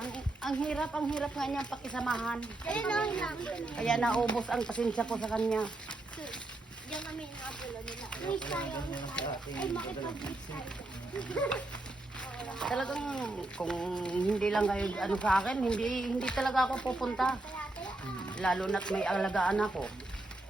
Ang, ang hirap, ang hirap nga niya pakisamahan. Ayun lang. Kaya naubos ang pasensya ko sa kanya. Diyan kami nakabulo nila. Wish tayo. Ay, makipag-wish tayo. Talagang kung hindi lang kayo ano sa akin, hindi hindi talaga ako pupunta. Lalo na't may alagaan ako.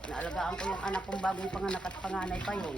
Naalagaan ko yung anak kong bagong panganak at panganay pa yun.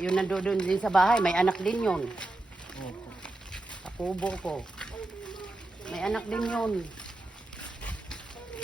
Yun nandoon din sa bahay, may anak din yun. Kubo ko. May anak din yun.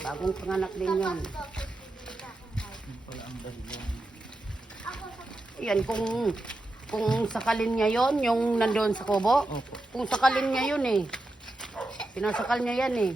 Bagong panganak din yun. Yan, kung kung sakalin niya yon yung nandoon sa kubo, Opo. kung sakalin niya yun eh. Pinasakal niya yan eh.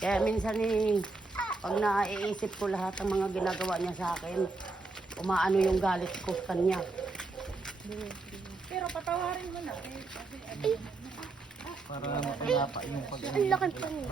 Kaya minsan eh, pag naiisip ko lahat ng mga ginagawa niya sa akin, umaano yung galit ko sa kanya. Pero patawarin mo na. Eh, kasi ano, Para mapalapa yung pag Ang laki pa niya.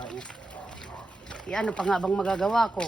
Eh, ano pa nga bang magagawa ko?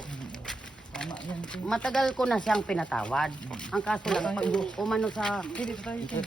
Tama yan. Tin. Matagal ko na siyang pinatawad. Ang kaso lang, pag umano sa, Dito tayo. Tin.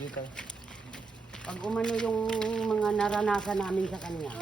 Dito. pag umano yung mga naranasan namin sa kanya,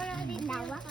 Lawak.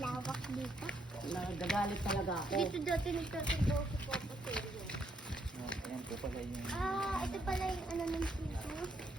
Lawak dito. nagagalit talaga ako. Dito dati nagtatrabaho si Papa Sergio. Oh, Ayan po pala yung... Ah, ito pala yung ano ng tito.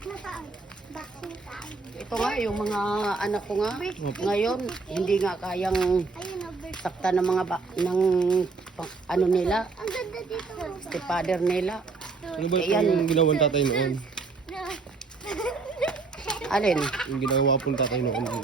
Nasaan? Tayo. Ito nga, yung mga anak ko nga, ngayon, hindi nga kayang Ayun sakta ng mga ba, ng pang- ano nila, Ang ganda dito. stepfather nila. Ano ba Ayan. yung ginawa ng tatay noon? Alin? Yung ginawa po ng tatay noon.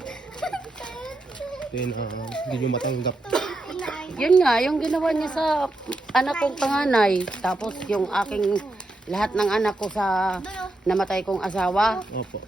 Then, ah, hindi nyo matanggap. Yun nga, yung ginawa niya sa anak kong panganay. Tapos yung aking lahat ng anak ko sa namatay kong asawa, Opo.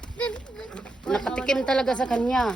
nakatikim talaga sa kanya.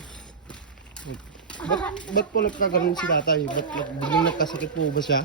Ba't, ba't po nagkaganon si tatay? Ba't biglang nagkasakit po ba siya?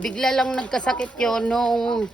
Bigla lang nagkasakit yon nung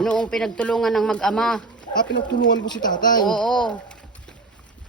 noong pinagtulungan ng mag-ama. Ah, pinagtulungan po si tatay. Oo.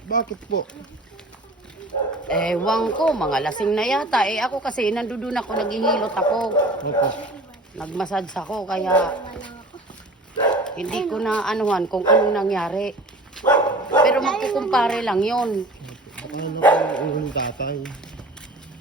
Bakit po? Ewan ko, mga lasing na yata. Eh ako kasi nandudun ako, naghihilot ako. Opo. Nagmassage ako, kaya hindi ko na anuhan kung anong nangyari. Pero magkukumpare lang yon. Na po yung tatay.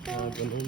Ah, ganun.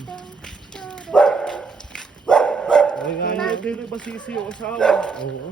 Ay, ay, Hindi ba sisi yung asawa? Oo.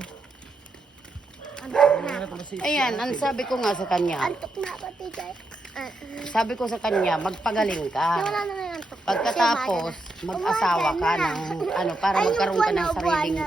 Ayan, ang sabi ko nga sa kanya, Antok na tita. Ah, sabi ko sa kanya, magpagaling ka. wala na ngayon antok. Pagkatapos, mag-asawa ka ng ano, para magkaroon ka ng sariling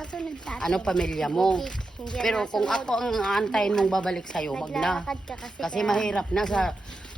ano, pamilya mo. Pero kung ako ang aantayin mong babalik sa'yo, wag na. Kasi mahirap na sa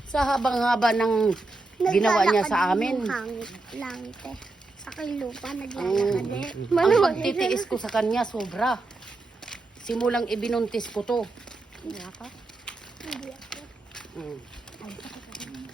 sa habang-haba ng ginawa niya sa amin. Langit eh. Sa lupa, naglalakad Ang, eh. ang pagtitiis ko sa kanya, sobra. Simulang ibinuntis ko to. Hindi ako. Hindi ako. Mm.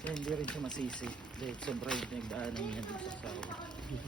Kaya hindi rin siya masisi. Dahil sobra yung pinagdaanan niya dito sa.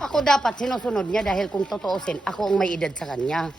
Ako dapat sinusunod niya dahil kung totoosin, ako ang may edad sa kanya.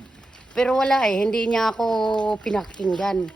Pero wala eh, hindi niya ako pinakinggan.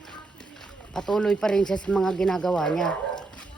Patuloy pa rin siya sa mga ginagawa niya.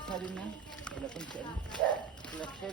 Sabi na, wala pang siya. Wala siya.